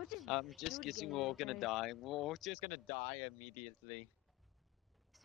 What's I'm just guessing we're all gonna die. We're all just gonna die immediately.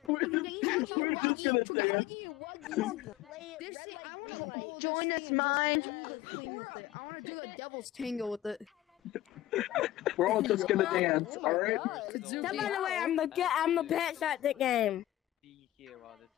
We're just, we're just gonna dance. This shit- I wanna wanna join this this thing and just mine. do the thing with it. I want to do the devil's tango with it. We're all just gonna dance, Oh alright? God. That By the way, I'm the get. I'm the pet at the game. Be here while this.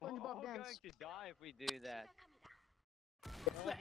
SpongeBob We're going to die if we do that.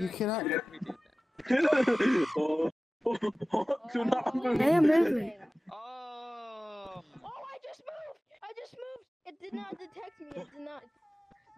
You cannot. If we do that. oh, do not move. I am moving. Oh. Oh, I just moved! I just moved! It did not detect me. It did not.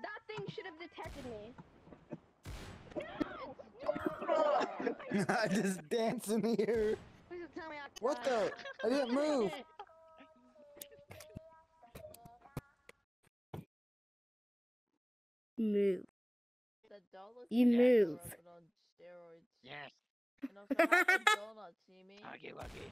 That thing should have detected me. No! no! I just dancing here. Please tell me I What the? I didn't move. Move. The You move. On steroids. Yes. And also, how did Donut see me? Huggy wuggy.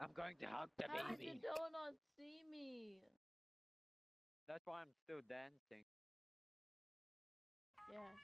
I'm going to hug the How did baby. Donut see me? That's why I'm still dancing. Yes.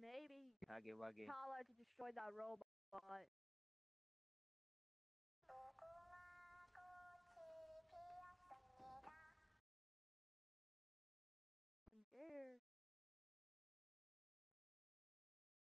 Maybe Huggy wuggy. Tyler to destroy that robot.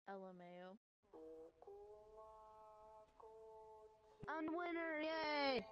LMAO. I'm the winner, yay!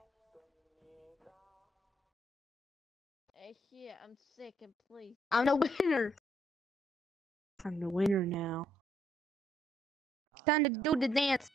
Hey, here, I'm sick and please. I'm the winner. I'm the winner now. Time to do the dance.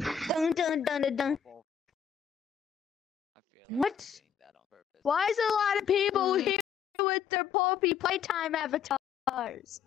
So, so Dun dun dun dun dun. awful. I feel like What? I'm doing that on purpose. Why is a lot of people hmm. here with their Poppy Playtime avatars?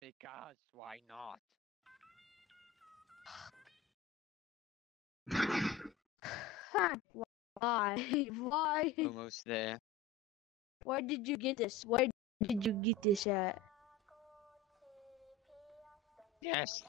Because why not? Why? Why? Almost there. Where did you get this? Where did you get this at? Yes.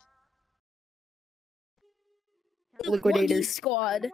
Liquidator. squad.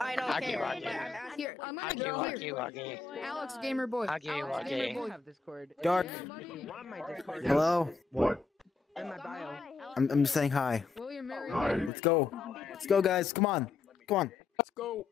I don't Huggy care. wuggy. Here, I'm gonna Huggy go wuggy here. wuggy. Alex Gamer Boy. Huggy Alex wuggy. Gamer Boy. have Discord. Dark. Want my Discord? Hello. What? In my bio. I'm, I'm saying hi. William Merriweather. Let's go. Let's go, guys. Come on. Come on. Let's go.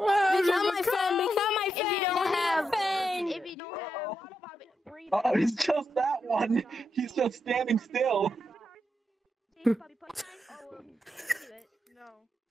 Oh, become my friend. Become my friend. If you don't have, friend. if you don't have, Oh, he's just that one. He's just standing still. Puppy Playtime? Oh, um, no.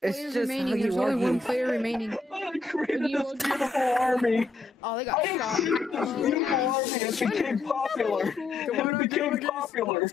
It's just remaining. Huggy There's only one player remaining. I created this beautiful army. Oh, they got I shot. created this oh, beautiful army. It became popular. Come And on, it became popular.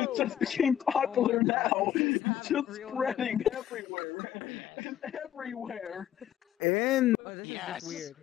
It just became popular oh, now. It's just real spreading everywhere. And everywhere. In. Oh, this is Yes. just weird.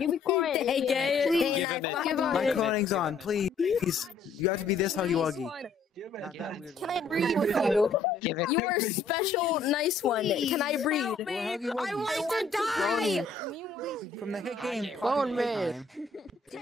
You be quiet. Hey, Please, Give him it. give Give up. My him it. cloning's on, please. You have to be this Huggy Wuggy. Give it. Can I breed with you? Give it. You are a special, nice one. Can I breed? We're Huggy I Wuggy. want to die. From the hit game. Clone Poppy me.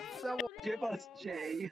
Give us Jay.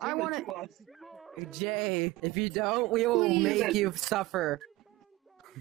I want it to. Jay, if you don't, we will Please. make you suffer.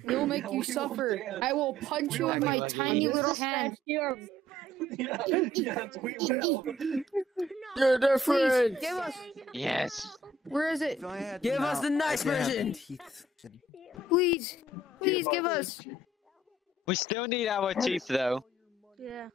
We will make We you will suffer. dance. I will punch you with my Huggy Wuggy. tiny little hand. Yeah, yes, we will. You're Please, give us. Yes. Where is it? If I had Give us the nice I could have version. teeth. Please, please give us. We still need our teeth though. Yeah.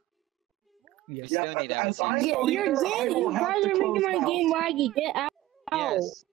We Yes. still need our teeth. go You're leader, I dead. you guys are making close my mouth. game laggy. Get out. Yes.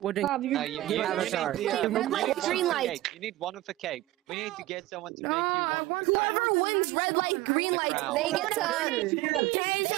What did Bob, you're Uh, you, Give you, you Avatar. need, the, uh, Red light, one green for light. Cape. You need one for Cape. We need to get someone to No, make you one. want for Cape. Whoever wins red light, green light, they get to. Everyone is here. Everyone Hey, is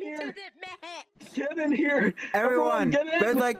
here. Get in here. Everyone, get in. red light.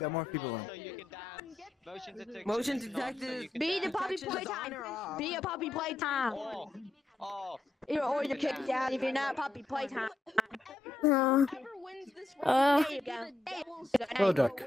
Got more people in. So you can dance. Motion detection. Motion is so detected. Be the puppy playtime. on or off? Be a puppy playtime. Oh. Oh. Or, or you're kicked out if you're not puppy playtime. Uh, Whoever wins this one, Uh. there you go. Go. Duck.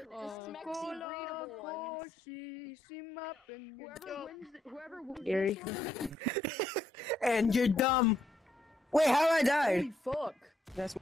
Whoever wins, the- whoever wins. Gary. And you're dumb. Wait, how I died? Holy fuck. That's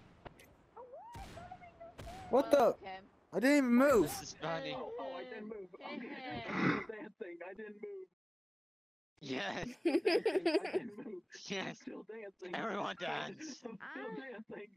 what the? Okay. I didn't even move. This is funny. Oh, oh, I didn't move. Okay, I'm dancing. I didn't move. Yes. I didn't move. Yes. I'm still dancing. Everyone dance. I'm still dancing.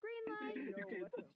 Green light. You can't touch.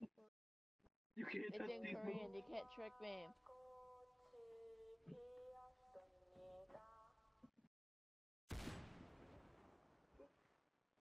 You can't It's touch in these Korean. moves. You can't trick me.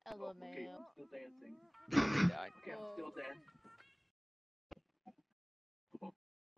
Hello, Oh, okay, I'm still dancing. Okay, I'm still dancing.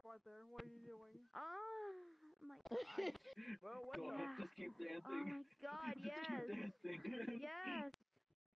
Brother, what are you doing? Oh my god. Well, what Go ahead, just keep oh dancing. Oh my god, Just yes. keep dancing. Yes.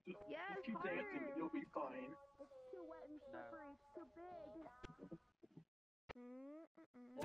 Just Yes, just keep harder. dancing. harder. You'll be fine. It's too wet and slippery. It's too big. Mm-mm-mm.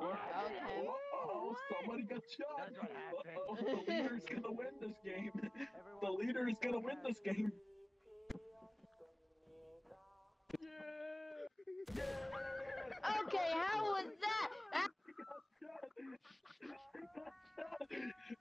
Oh, Okay. oh, somebody got shot. Uh-oh, the leader's gonna win this game. The leader is gonna win this game. Okay, how was that?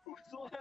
Who's left?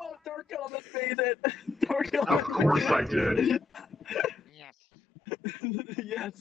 Oh, Dark Element made it. Dark Element. Of course I did. Yes. yes.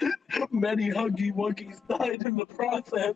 Many Huggy Wuggies died in the process.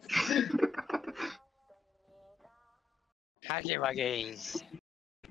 Huggy Wuggies.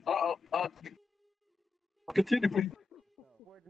Uh oh. Uh, continuing.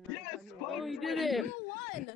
Yes, Oh, you finally. did it. Who won?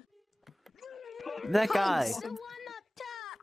That guy. The one up top.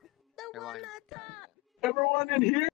The one Everyone. up top. Everyone in here.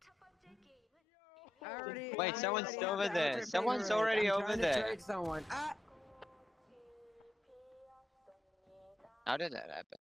Already, Wait, someone's already over the there. Someone's already I'm over trying to there. trick someone. Ah! How did that happen?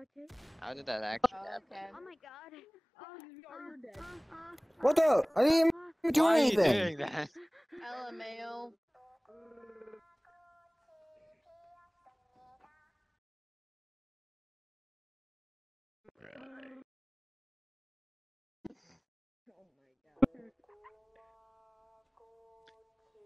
Okay. How did that actually Oh, happen? Oh my god. Oh, uh, uh, uh, What the? I didn't even do Why are you anything. doing that? LMAO.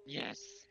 Yes.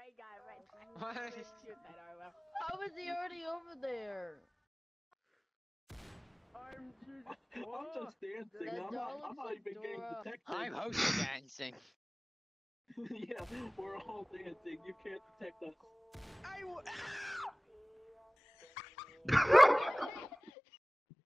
My god, right. Oh. What? How was he already over there? I'm just. I'm just dancing. I'm not, I'm not even getting detected. I'm host dancing. yeah, we're all dancing. You can't detect us. I w-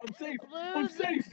I'm safe. I'm safe.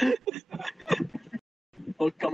oh,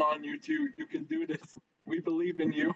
on you. You can do this. We believe in you.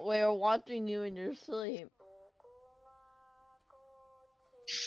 We're watching you in your sleep.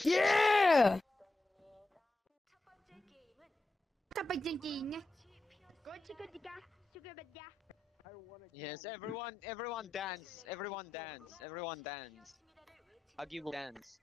Yeah! Yes, everyone, everyone dance, everyone dance, everyone dance. Huggy will dance.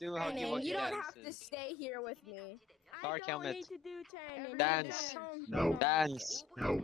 Do Huggy hey, you don't dances. have to stay here with me. Dark helmet. need to do turning. Dance. No. Dance. No.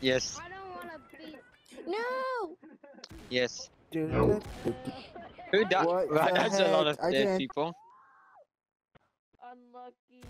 Yes. I don't want to be. No. Yes. No. Who died? What Wow, the that's a lot of? I dead didn't- people. Unlucky.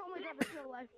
Oh my god, there's no life.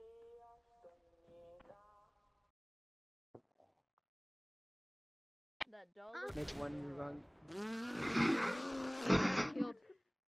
That doll. Uh. Make one run.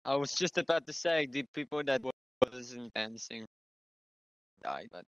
Killed. I was just about to say the people that wasn't dancing died, but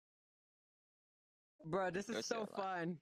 Bro, this is so fun.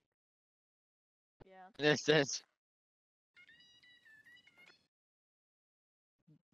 Yeah. this is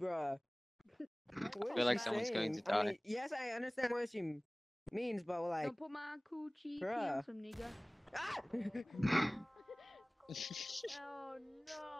Bruh. What feel like she someone's going to saying? I die. mean, yes, I understand what she m- means, but like, Don't put my coochie Bruh. on some nigga. ah! Oh no.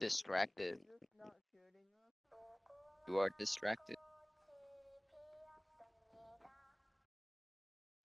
Distracted. Just not shooting us. You are distracted.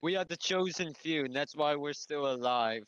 We are the chosen few, and that's why we're still alive.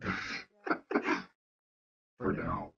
For now.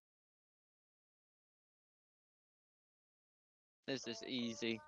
This is easy.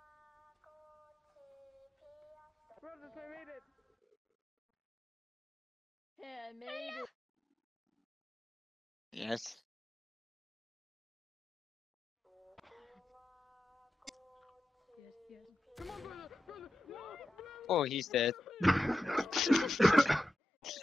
Brothers, I made it. Yeah, I made it. Yes. Yes, yes. Come on, brother, brother. No, brother. Oh, he's dead.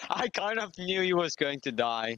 I kind of knew he was going to die.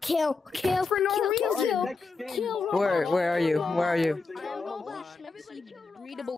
Kill, kill, For no kill, kill, reason. kill, kill. Where where are you? Where are you? I'm Robot Schmexy, breedable.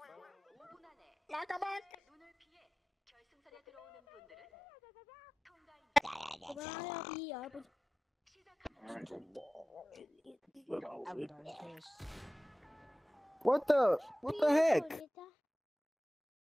What the? What the heck?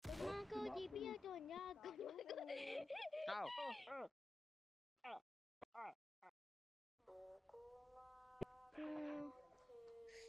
Marco, die Bier, Marco. Ciao.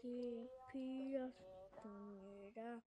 Si pias tonera.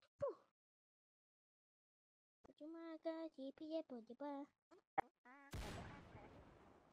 Chumaga si pie ponte pa.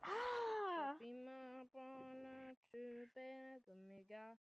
Ah! Prima pana tu pe gomega.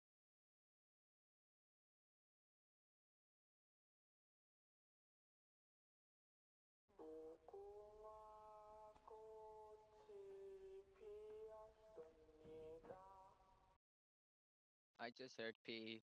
I just heard P.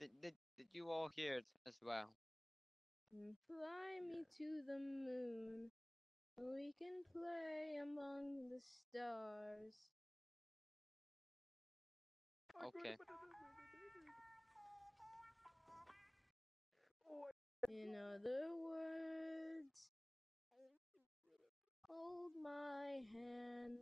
Did, did, did you all hear it as well? Fly me to the moon. We can play among the stars. Okay. In other words, hold my hand.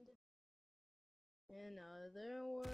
In other words,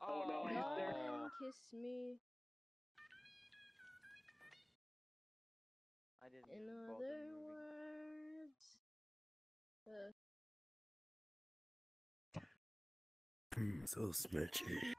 Oh no, he's God dead. Oh, kiss me. I didn't In other words, uh, Hmm, so smirchy.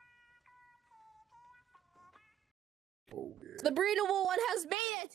Oh yeah. The breedable one has made it.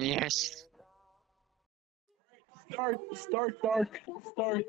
Yes. Start, start, dark, start.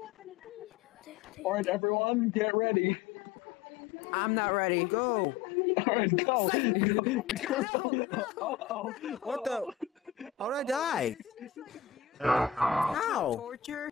Alright, everyone, get ready. I'm not ready. Go. Alright, go. go. Uh-oh. What the? How'd I die? Haha. How? Torture?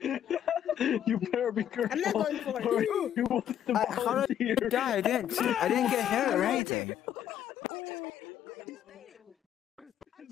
you better be careful. I'm not going for it. or You want to I- how did. I die? I didn't. I didn't get hit or anything.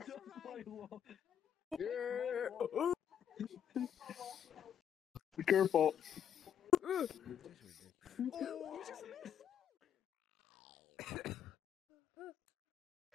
Just play low. Be careful.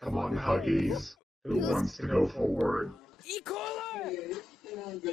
Come on, Huggies. Who wants to go forward?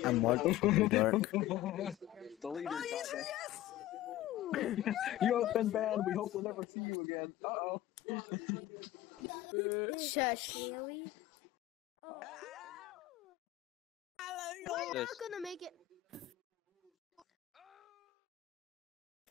I'm watching in the dark. the leader got that. You have been banned. We hope to never see you again. Uh oh. Shush. we're not gonna make it.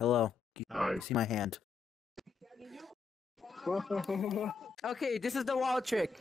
Hello. You Hi. see my hand? Okay, this is the wall trick.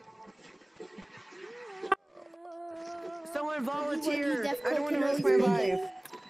Someone volunteer. I don't want to Coconut risk my life.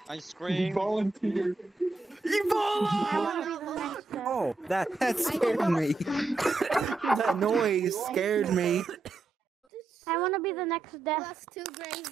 I You scream. volunteered. Oh, that that scared me. that noise scared me. I want to be the next death. Last two graves.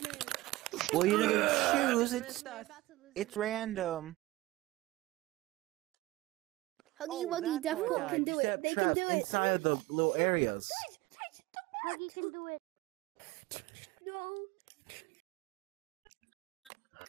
Well, you didn't choose. It's it's random. Huggy Oh, Wuggy that's how I Defco died. can do it. They can do it. inside of the little areas. Huggy can do it. No.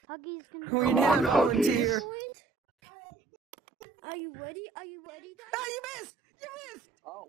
Huggies can We do need it. on, a volunteer. Are you ready? Are you ready? guys? Oh, you missed! You missed! Oh.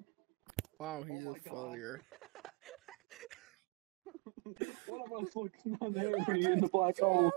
Wow, oh he's my a God. failure. One of us looks non-hairy in the black hole.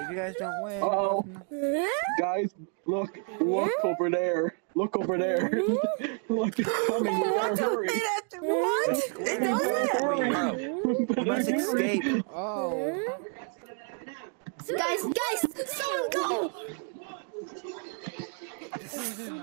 If you guys don't win, Uh-oh. Guys, look, look over there. Look over there. look, it's coming. We gotta hurry. What? We It better does that? hurry. We must escape. Oh. Guys, guys, someone go!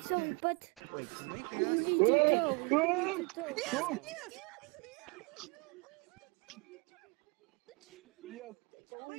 So, but Wait, can we We need to go. We need to go. Yes, yes.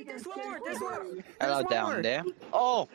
Wait, leader's there's one more, there's one. us. Hello down more. there. Oh,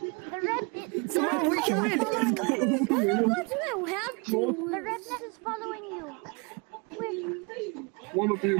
the red, Come on, we can win! we have to. The redness is following you. Quick. One of you.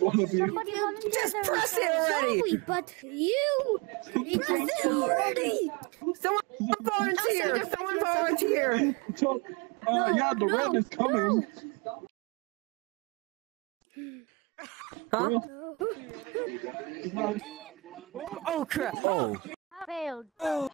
one of you. Somebody volunteer Just press it request. already. Joey, but you. Press it already. Someone volunteer. Someone volunteer. So, uh, yeah, the red is coming. Huh? Oh crap. Oh. Failed. Oh,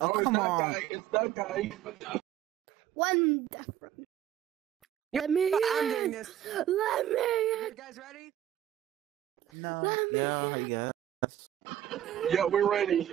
Oh, come it's on. guy. It's that guy. One different. Yep, Let me I'm in. doing this. Let me You in. guys ready? No. Let me Yeah, I guess. Yeah, we're ready.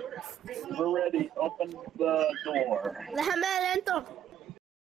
We're ready. Open the door. Let me Déjame adentro.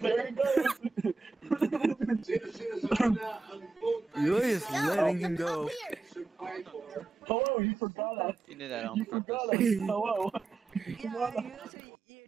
there he goes. You're just letting him go. Hello, you forgot us. You did that on You purpose. forgot us. Hello. Yeah, on. you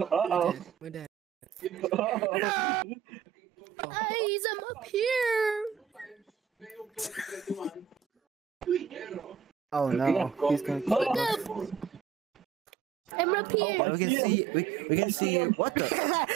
Uh oh. We're dead. Guys, I'm up here. Oh no, he's gonna. Look up. I'm up here. Oh, we can see. We, we can see. What the?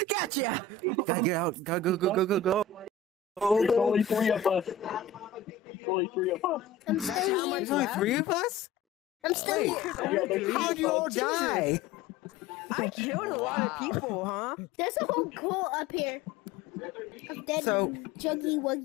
gotcha. Gotta get out. Gotta go. Go. Go. Go. Go. There's only three of us. There's only three of us. I'm still How much. There's only three of us. I'm still Wait. here. Yeah, How would you all die? I killed a lot of people, huh? There's a whole goal up here. Of dead So- juggy wuggies.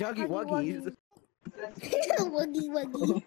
Juggy Wuggies. Wuggy wuggy.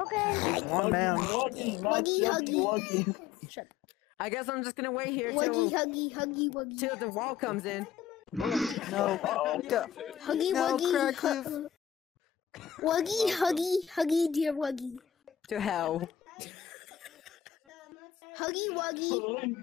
Okay. One down. Lucky, not Wuggy huggy. lucky. Shut I guess I'm just gonna wait here up. Wuggy till huggy huggy wuggy. till the wall comes in. No. Uh-oh. Duh. Huggy No, wuggy. Crackcliff. hu- Wuggy huggy huggy dear wuggy. To hell. Huggy wuggy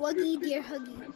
wuggy dear huggy.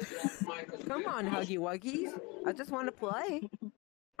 Shut up. Yes. Come on, Huggy Wuggies. I just want to play.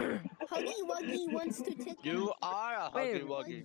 Huggy wuggy wants to tickle. You are a Wait, huggy wuggy.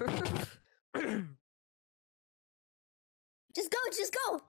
huggy. Just go, just go.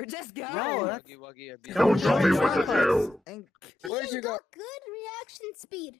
Or just go. No, that's- Huggy wuggy. a bit- Don't tell me what to do. And You where'd you go? got good reaction speed.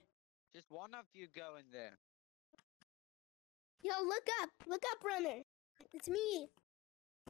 Just one of you go in there. Yo, look up, look up, runner. It's me.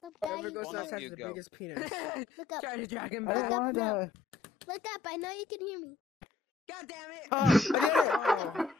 Look, Whoever guys, goes One to of has you the go. biggest penis. look up, Try to drag him I don't back. want to look up. I know you can hear me. God damn it. Oh, I did it.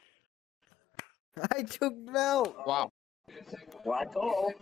Oh. I took Mel. Wow. Wacko.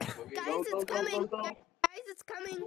Guys, Go, go, it's go, coming. go, go. Guys, it's coming.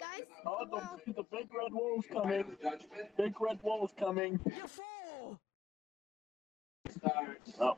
Guys, Oh, whoa. the, the big red wolf's coming. Big red wolf's coming. You fool. Oh.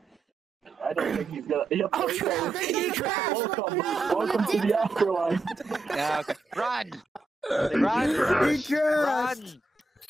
I don't think he's gonna. Yep, Oh, he crap. goes. He crashed. Welcome, No, welcome to the afterlife. Yeah, okay. Run! Run! He Run! crashed.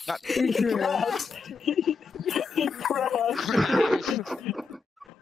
Not- He crashed. he, he crashed.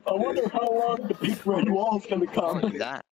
I wonder how long the big red wall's gonna come. was that?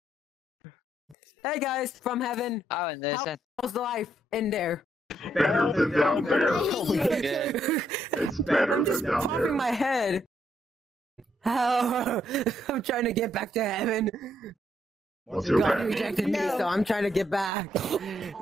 Hey guys, from heaven. Oh, and there's How- that. How's life in there? It's better than down there. I hate you. Good. It's better I'm than just down popping my head. How? Oh, I'm trying to get back to heaven. Well, too God bad. rejected me, No. so I'm trying to get back.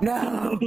No.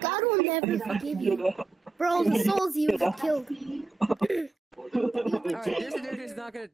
God will never forgive You you. know? Bro, the souls you have killed. Alright, this dude is not gonna.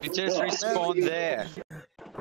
We just respawned there.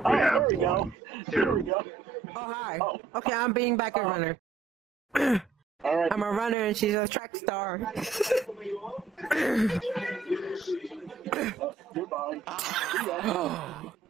Oh, there we go. There we go. Oh, hi. Oh. Okay, I'm being back a oh. runner. Right. I'm a runner and she's a track star.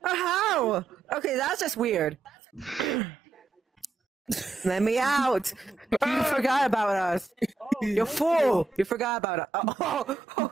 Oh, how? Okay, that's just weird. Let me out. You forgot about us. Oh, you fool. You forgot about us. Oh, oh, oh.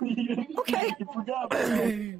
Okay. You forgot about us.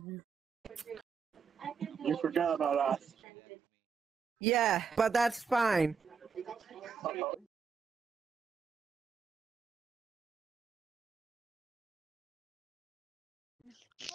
You forgot about us. Yeah, but that's fine.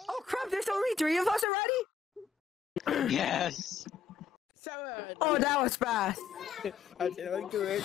Oh crap, there's only three of us already? Yes. Uh, oh, that was fast. I said, "I'll do it."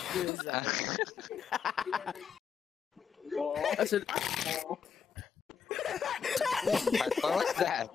Oh, I said, what was that?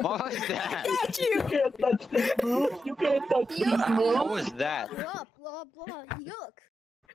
What was that? Got you you. can't touch this move. You can't touch this Yeah. move. What was that? Blah, blah, blah. Yuck.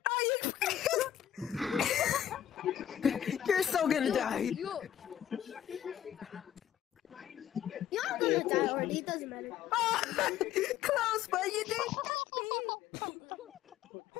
Oh, you You're still gonna die. You. You're gonna die already. It doesn't matter. Close, but you didn't.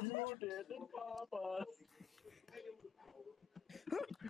You didn't pop us.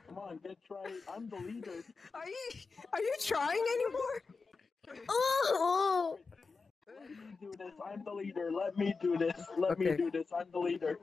Come on, get try. I'm the leader. Are you are you trying anymore? Oh. Let me do this. I'm the leader. Let me do this. Let me do this. I'm the leader.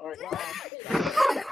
All right.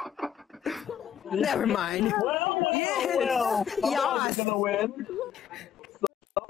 Never mind. Well, well, Yes. well. Someone's Yes. gonna win.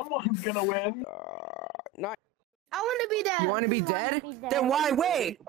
Someone's gonna win. Uh, not. I want to be dead. You want to be dead? Then why wait?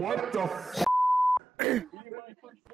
What the f-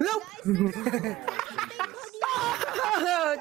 Nope.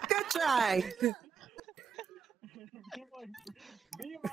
Good try.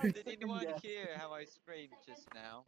Did anyone friend, hear how I screamed just now?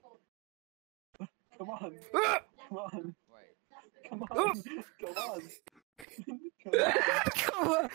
Come on. Uh. Come on. Wait. Come on. Uh. Come on. Come on.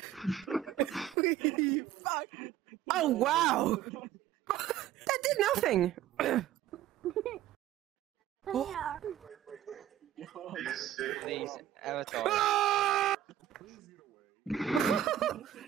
Fuck. Oh wow. That did nothing. These avatars.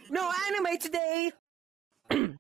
no anime today. Come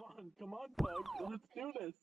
on. Come on, Pug. Let's do this.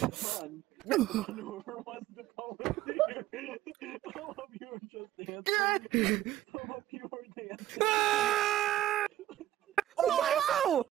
Come on. Come on. Whoever wants to go with you. Some of you are just dancing. Some of you are dancing. Oh wow.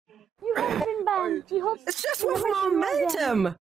You have been banned. You hope It's just with momentum.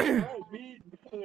Alright, be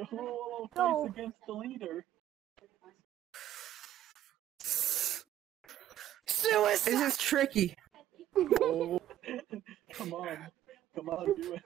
who will face against the leader? Suicide. This is tricky. Oh. Come on. Come on, do it.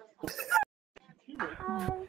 Do.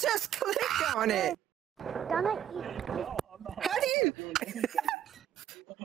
Just click on it. gonna eat. No, I'm not. How do you doing anything.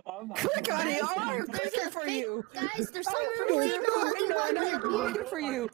I'm not click on it? Oh, I'm clicking for you. Guys, there's I'm someone for who you. ain't no No, huggy no, wuggy no, up I'm here. looking for you.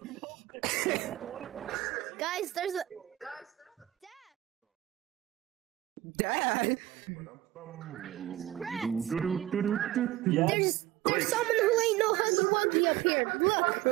Guys, there's a. Dad. Yes. There's there's someone who ain't no huggy wuggy up here. Look.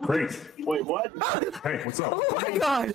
Great. Wait, what? Oh hey, what's up? Oh my god.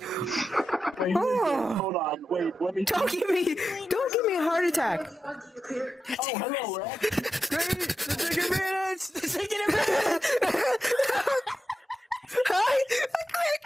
wait, oh. Hold on. Wait, let me. Don't give me. Don't give me a heart attack. Oh, hello, Red. Great. The chicken minutes. The chicken minutes. Hi. Quick.